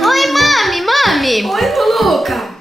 Oi, mami, mami. Oi, Luluca.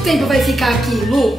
Quanto tempo vai ficar aqui, Lu?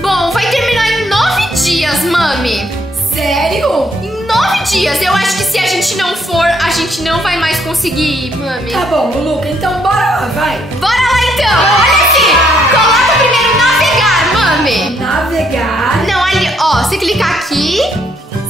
Bom, vai terminar em nove dias, mami. Sério? Em nove dias. Eu acho que se a gente não for, a gente não vai mais conseguir ir, mami. Tá bom, Luluca, então bora lá, vai. Bora lá então! Olha aqui! Coloca primeiro navegar, mami! Navegar, Não, ali, ó, você clicar aqui,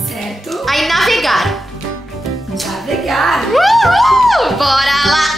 certo? aí navegar. Navegar. Uhul! Bora lá,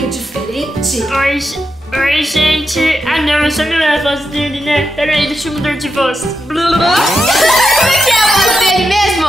meio diferente? Oi, ge- oi, gente. Ah, não, essa não é a voz dele, né? Peraí, deixa eu mudar de voz. Blu, blu. Como é que é a voz dele mesmo?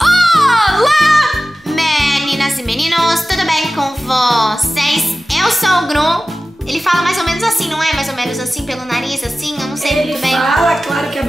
Olá! Meninas e meninos, tudo bem com vocês? Eu sou o Gru. Ele fala mais ou menos assim, não é? Mais ou menos assim, pelo nariz, assim? Eu não sei Ele muito bem. fala, claro que a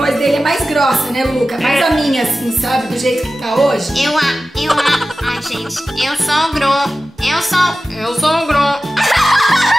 voz dele é mais grossa, né, Luca? Mais a minha, assim, sabe? Do jeito que tá hoje. Eu, a, eu, a. Ai, gente, eu sou o Gru. Eu sou. Eu sou o Gru.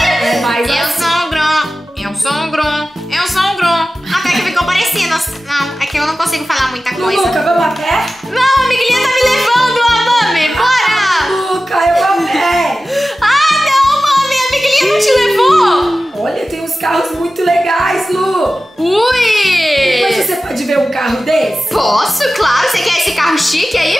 É mais Eu assim. sou o Gru. Eu sou o Gru. Eu sou o Gru. Até que ficou parecido. Não, é que eu não consigo falar muita coisa. Luca, vamos a pé? Não, a Miguelinha tá me levando, ó, mami. Bora! Luca, eu a pé. Ah, não, mami, a Miguelinha não te levou. Olha, tem uns carros muito legais, Lu. Ui! Mas você pode ver um carro desse? Posso, claro. Você quer esse carro chique aí,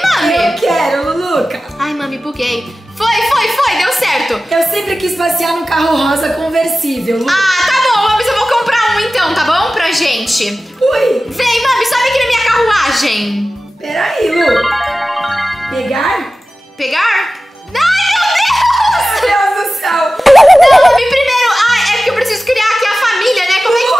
mami? Eu quero, Luluca. Ai, mami, buguei. Foi, foi, foi, deu certo. Eu sempre quis passear num carro rosa conversível, Lu. Ah, tá bom, mami, eu vou comprar um então, tá bom? Pra gente. Ui, Vem, mami, sobe aqui na minha carruagem. peraí, Lu. Pegar? Pegar?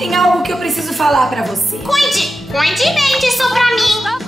Tem algo que eu preciso falar pra você. Cuide! Cuide bem disso pra mim! Olha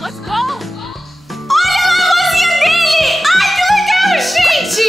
lá a vozinha dele! Ai, que legal, gente!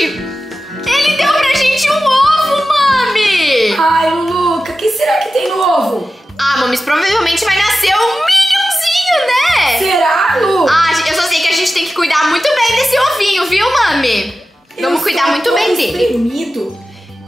Ele deu pra gente um ovo, mami! Ai, Luca, o que será que tem no ovo? Ah, mames, provavelmente vai nascer um minionzinho, né? Será, Lu? Ah, eu só sei que a gente tem que cuidar muito bem desse ovinho, viu, mami? Vamos Eu cuidar sou muito bem dele. espremido.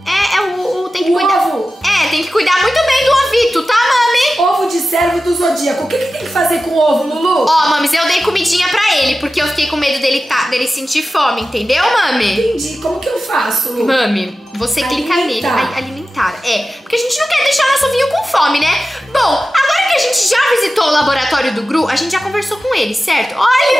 É, é o, o- tem que O cuidar. ovo. É, tem que cuidar muito bem do ovito, tá, mami? Ovo de servo do zodíaco. O que, que tem que fazer com o ovo, Lulu? Ó, mames, eu dei comidinha pra ele, porque eu fiquei com medo dele, tá, dele sentir fome, entendeu, mami? Entendi. Como que eu faço, Lu? Mami, você clica nele, Alimentar. ai, alimentar. É, porque a gente não quer deixar nosso vinho com fome, né? Bom, agora que a gente já visitou o laboratório do Gru, a gente já conversou com ele, certo? Ó, ele,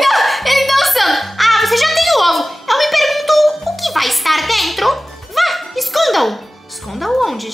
dan- ele dançando. Ah, você já tem o ovo. Eu me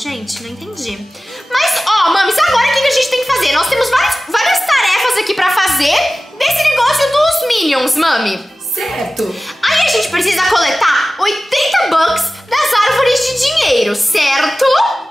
gente? Não entendi. Mas, ó, mames, agora o que que a gente tem que fazer? Nós temos várias, várias tarefas aqui pra fazer desse negócio dos Minions, mami. Certo. Aí a gente precisa coletar 80 bucks das árvores de dinheiro, certo?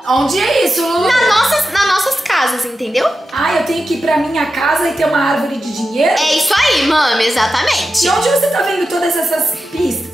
Onde é isso, Lulu? Na nossas, nas nossas casas, entendeu? Ah, eu tenho que ir pra minha casa e ter uma árvore de dinheiro? É isso aí, mami, exatamente. De onde você tá vendo todas essas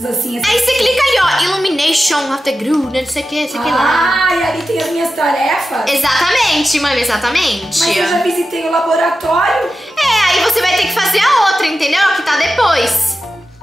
assim? essas- Aí você clica ali, ó, Illumination of the Gru, né, não sei o que, não sei o que lá. Ah, e ali tem as minhas tarefas? Exatamente, mami, exatamente. Mas eu já visitei o laboratório. É, aí você vai ter que fazer a outra, entendeu? Que tá depois.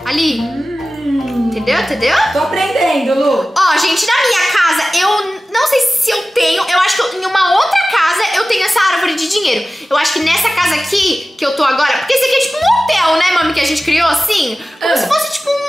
Ali. Hum, Entendeu? Entendeu? tô aprendendo, Lu. Ó, gente, na minha casa, eu não sei se eu tenho, eu acho que eu- em uma outra casa eu tenho essa árvore de dinheiro. Eu acho que nessa casa aqui, que eu tô agora, porque esse aqui é tipo um hotel, né, mami, que a gente criou assim? Como Ah. se fosse tipo um...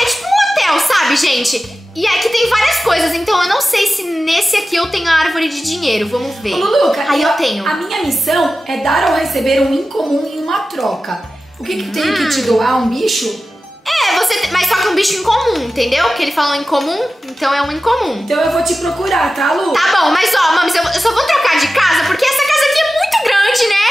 É, tipo um hotel, sabe, gente? E aqui tem várias coisas, então eu não sei se nesse aqui eu tenho a árvore de dinheiro, vamos ver. Ô, Luluca, Aí eu tenho. A minha missão é dar ou receber um incomum em uma troca. O que que tenho que te Hum. doar? Um bicho? É, você tem, mas só que um bicho incomum, entendeu? Que ele falou incomum, então é um incomum. Então eu vou te procurar, tá, Lu? Tá bom, mas ó,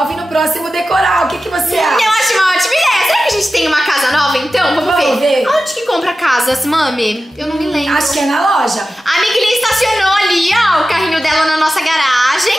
nova e no próximo decorar. O que, que você acha? Eu acho uma ótima ideia. Será que a gente tem uma casa nova então? Vamos, Vamos ver. Onde que compra casas, mami? Eu não me lembro. Acho que é na loja. A Miguelinha estacionou ali, ó, o carrinho dela na nossa garagem.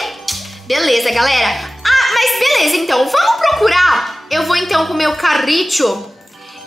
Beleza, galera. Ah, mas beleza, então. Vamos procurar. Eu vou então com o meu carrito.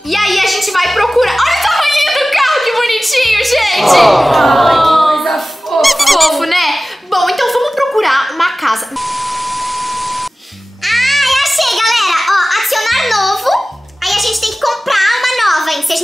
E aí a gente vai procurar. Olha o tamanho do carro, que bonitinho, gente. Ai, que coisa fofa. Fofo, né? Bom, então vamos procurar uma casa.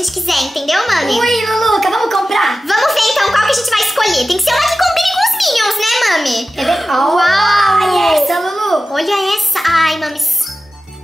Gente quiser, entendeu, mami? Ui, Luluca, vamos comprar? Vamos ver então qual que a gente vai escolher. Tem que ser uma que combine com os Minions, né, mami? É. Uau! essa, Lulu. Olha essa. Ai, mami.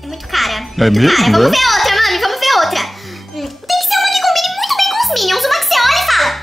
É muito cara. É muito mesmo, Cara. Vamos é? ver outra, mami. Vamos ver outra. Hum, Tem que ser uma que combine muito bem com os Minions. Uma que você olha e fala: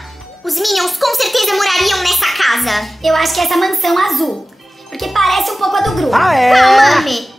Os Minions com certeza morariam nessa casa. Eu acho que é essa mansão azul. Porque parece um pouco a do Gru. Qual, mami?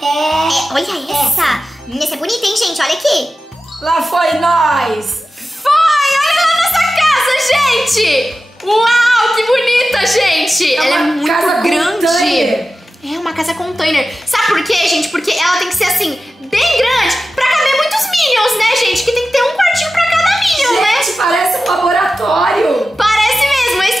É. É, olha essa. Hum, essa é bonita, hein, gente? Olha aqui. Lá foi nós. Foi! Olha lá nossa casa, gente! Uau, que bonita, gente! Ela é uma muito casa grande. container. É uma casa container. Sabe por quê, gente? Porque ela tem que ser assim, bem grande, pra caber muitos Minions, né, gente? Que tem que ter um quartinho pra cada Minion, né? Gente, parece um laboratório. Parece mesmo, esse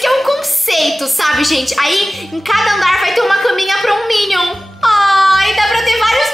que é o conceito, sabe, gente? Aí, em cada andar vai ter uma caminha pra um Minion. Ai, dá pra ter vários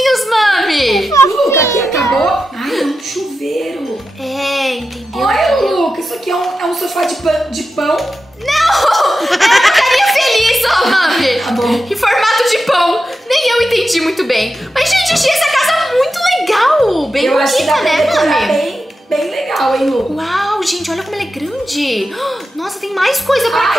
Minionzinhos, mami! Luca, aqui acabou? Ai, é um chuveiro. É, entendeu? Olha, Luca, isso aqui é um, é um sofá de pão. De pão. Não! É uma carinha feliz, ó, mami! Tá bom. Em formato de pão. Nem eu entendi muito bem. Mas, gente, achei essa casa muito legal. Bem Eu acho que dá bonita, pra né, mami? bem, bem legal, hein, Lu? Uau, gente, olha como ela é grande. Nossa, tem mais coisa pra Ai,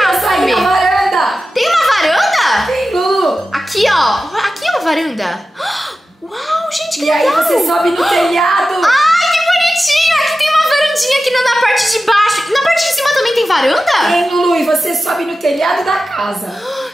casa, mami. na varanda. Tem uma varanda? Vem, Lulu. Aqui, ó. Aqui é uma varanda. Uau, gente, que E aí legal. você sobe no telhado. Ai, que bonitinho. Aqui tem uma varandinha aqui na, parte de baixo. Na parte de cima também tem varanda? Vem, Lulu, e você sobe no telhado da casa.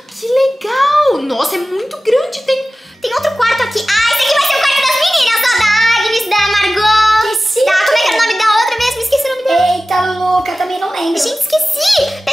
Que legal. Nossa, é muito grande. Tem... Tem outro quarto aqui. Ah, esse aqui vai ser o quarto das meninas, ó. Da Agnes, da Margot. Esqueci. Da, como é que era o nome da outra mesmo? Esqueci o nome dela. Eita, Luluca, também não lembro. Gente, esqueci.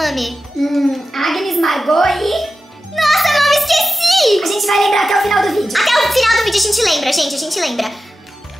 Mami? Hum, Agnes, Margot e. Nossa, mami, esqueci. A gente vai lembrar até o final do vídeo. Até o final do vídeo a gente lembra, gente, a gente lembra.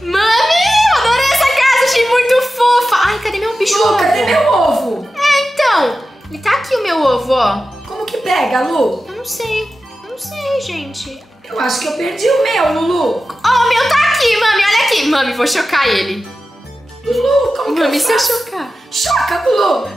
Mami, eu adorei essa casa. Achei muito fofa. Ai, cadê meu bicho Lu, cadê meu ovo? É, então. Ele tá aqui o meu ovo, ó. Como que pega, Lu? Eu não sei. Eu não sei, gente. Eu acho que eu perdi o meu, Lulu. Ó, o meu tá aqui, mami. Olha aqui. Mami, vou chocar ele. Lulu, como que Mami, eu se eu chocar. Choca, Lulu.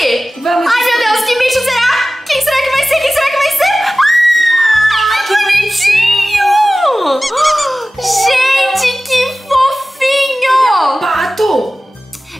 Vamos descobrir? Vamos Ai, meu descobrir. Deus, que bicho será? Quem será que vai ser? Quem será que vai ser? Ai, que bonitinho! Gente, que fofinho! Pato.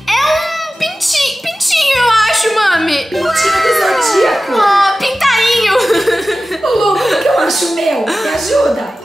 É um pintinho, pintinho, eu acho, mami. Pintinho do zodíaco. Ó, pintainho. Lulu, como que eu acho meu? Me ajuda.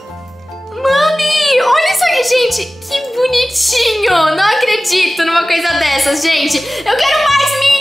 Mami, olha isso aqui, gente. Que bonitinho. Não acredito numa coisa dessas, gente. Eu quero mais Minions,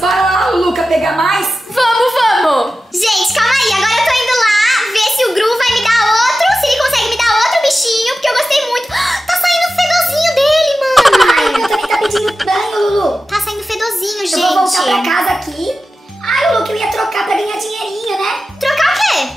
Bora lá, Luca, pegar mais? Vamos, vamos. Gente, calma aí, agora eu tô indo lá ver se o Gru vai me dar outro, se ele consegue me dar outro bichinho, porque eu gostei muito. Tá saindo o fedozinho dele, mano. Ai, o meu também tá pedindo banho, Lulu. Tá saindo fedozinho, gente. Eu vou voltar pra casa aqui. Ai, Lulu, que eu ia trocar pra ganhar dinheirinho, né? Trocar o quê?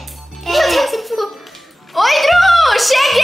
É. Meu Deus, ele ficou. Oi, Gru, cheguei.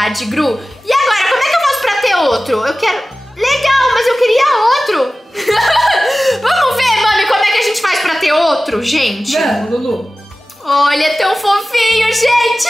Verdade, Gru. E agora, como é que eu faço pra ter outro? Eu quero... Legal, mas eu queria outro. Vamos ver, mami, como é que a gente faz pra ter outro, gente? Vamos, Lulu. Olha, é tão fofinho, gente!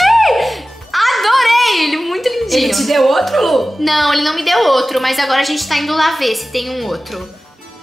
Adorei ele, muito lindinho. Ele te deu outro, Lu? Não, ele não me deu outro, mas agora a gente tá indo lá ver se tem um outro.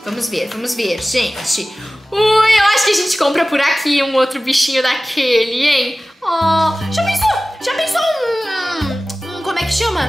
Vamos ver, vamos ver, gente. Ui, eu acho que a gente compra por aqui um outro bichinho daquele, hein? Oh, já pensou? Já pensou um, um como é que chama?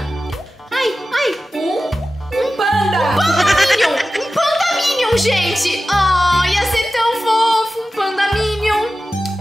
Ai, ai, Um, um panda. Panda Minion! Um Panda Minion, gente! Oh, ia ser tão fofo um Panda Minion!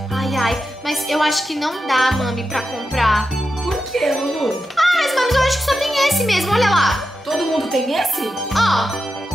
Ai, ai, mas eu acho que não dá, mami, pra comprar. Por que, Lulu? Ah, mas, mami, eu acho que só tem esse mesmo, olha lá. Todo mundo tem esse? Ó, Todos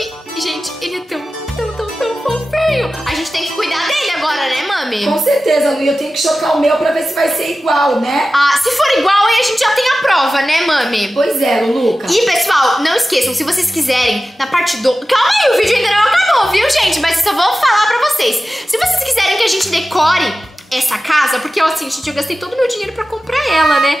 mami? Com certeza, Lu, e eu tenho que chocar o meu pra ver se vai ser igual, né? Ah, se for igual, aí a gente já tem a prova, né, mami? Pois é, Luluca. E pessoal, não esqueçam, se vocês quiserem, na parte do. Calma aí, o vídeo ainda não acabou, viu, gente? Mas eu só vou falar pra vocês. Se vocês quiserem que a gente decore essa casa, porque assim, gente, eu gastei todo o meu dinheiro pra comprar ela, né?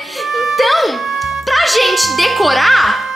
Então, pra gente decorar,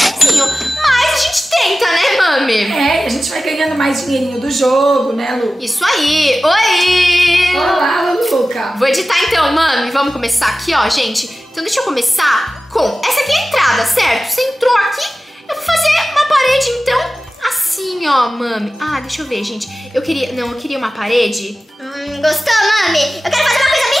mas a gente tenta, né, mami? É, a gente vai ganhando mais dinheirinho do jogo, né, Lu? Isso aí! Oi! Olá, Luluca. Vou editar então, mami. Vamos começar aqui, ó, gente. Então deixa eu começar com... Essa aqui é a entrada, certo? Você entrou aqui, eu vou fazer uma parede, então, assim, ó, mami. Ah, deixa eu ver, gente. Eu queria... Não, eu queria uma parede... Hum, gostou, mami? Eu quero fazer uma coisa bem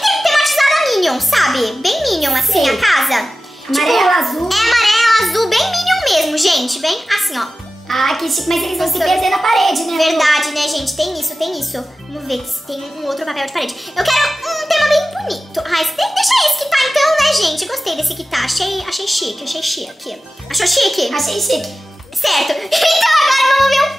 te- tematizada Minion, sabe? Bem Minion, assim, Sei. a casa. Amarelo, azul. É amarelo, azul, bem Minion mesmo, gente. Bem assim, ó. Ah, que chique, mas eles vão se perder na parede, né? Verdade, né, gente? Tem isso, tem isso. Vamos ver se tem um outro papel de parede. Eu quero um tema bem bonito. Esse, deixa esse que tá então, né, gente? Gostei desse que tá. Achei, achei chique, achei chique. Achou chique? Achei chique. Certo. Então agora vamos ver o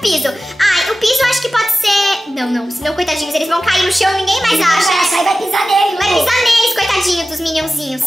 piso. Ah, o piso eu acho que pode ser... Não, não. Senão, coitadinhos, eles vão cair no chão e ninguém mais Vai acha. achar e vai pisar nele, Vai pisar neles, coitadinhos dos minionzinhos.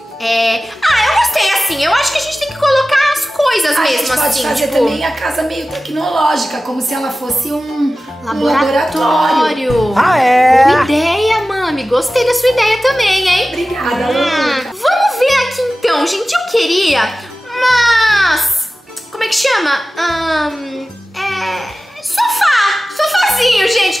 É... Ah, eu gostei, assim. Eu acho que a gente tem que colocar as coisas A gente mesmo, pode assim, fazer tipo... também a casa meio tecnológica, como se ela fosse um um Laboratório. Ah, é? Boa ideia, mami. Gostei da sua ideia também, hein? Obrigada. Hum, vamos ver aqui então, gente. Eu queria umas. Como é que chama? Ahn, é. Sofá! Sofazinho, gente.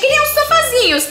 Queria uns sofazinhos.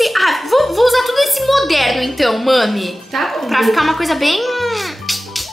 Sei. Ah, vou, vou usar tudo esse moderno então, mami. Tá bom. Pra ficar uma coisa bem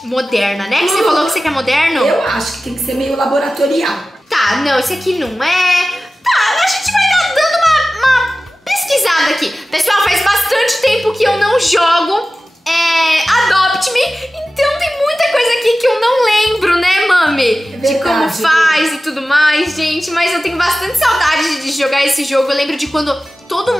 moderna, né? Que você falou que você quer moderno? Eu acho que tem que ser meio laboratorial. Tá, não, esse aqui não é. Tá, a gente vai dar dando uma, uma pesquisada aqui. Pessoal, faz bastante tempo que eu não jogo é, Adopt Me, então tem muita coisa aqui que eu não lembro, né, mami? É de como verdade, faz e tudo mais, gente. Mas eu tenho bastante saudade de jogar esse jogo. Eu lembro de quando todo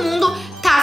mundo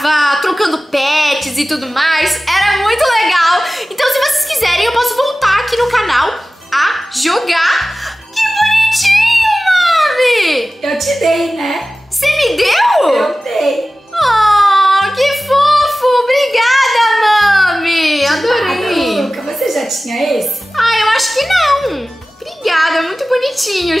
tava trocando pets e tudo mais. Era muito legal. Então, se vocês quiserem, eu posso voltar aqui no canal a jogar. Que bonitinho, mami! Eu te dei, né? Você me deu? Eu dei. Oh, que fofo! Obrigada, mami! Adorei! Luca, você já tinha esse? Ah, eu acho que não. Obrigada, muito bonitinho,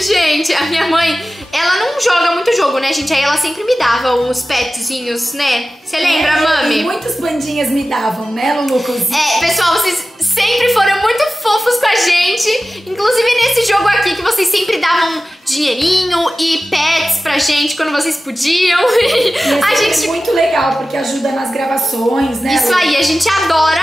gente. A minha mãe, ela não joga muito jogo, né, gente? Aí ela sempre me dava os petzinhos, né? Você lembra, É, mami? Muitas bandinhas me davam, né, Lulucas? É, pessoal, vocês sempre foram muito fofos com a gente. Inclusive nesse jogo aqui, que vocês sempre davam dinheirinho e pets pra gente quando vocês podiam. A esse gente é muito legal, porque ajuda nas gravações, né? Isso aí, a gente adora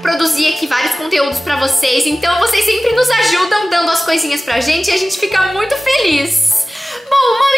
produzir aqui vários conteúdos pra vocês, então vocês sempre nos ajudam dando as coisinhas pra gente e a gente fica muito feliz.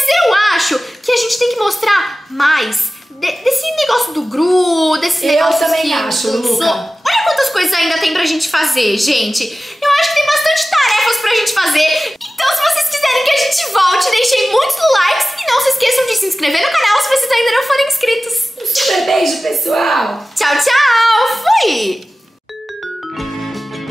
Mas eu acho que a gente tem que mostrar mais de, desse negócio do Gru, desse eu negócio também que acho, Luca. Olha quantas coisas ainda tem pra gente fazer, gente. Eu acho que tem bastante tarefas pra gente fazer. Então, se vocês quiserem que a gente volte, deixem muitos likes e não se esqueçam de se inscrever no canal se vocês ainda não forem inscritos. Um super beijo, pessoal. Tchau, tchau.